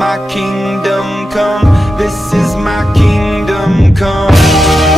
my kingdom come, this is my kingdom come.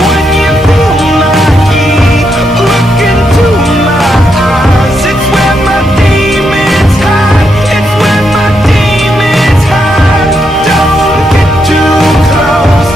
When you feel my heat, look into my eyes. It's where my demons hide, it's where my demons hide. Don't get too close,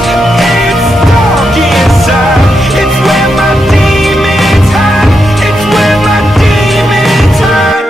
it's dark inside. It's where my demons hide, it's where my demons hide.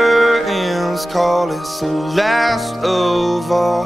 Call it's the last of all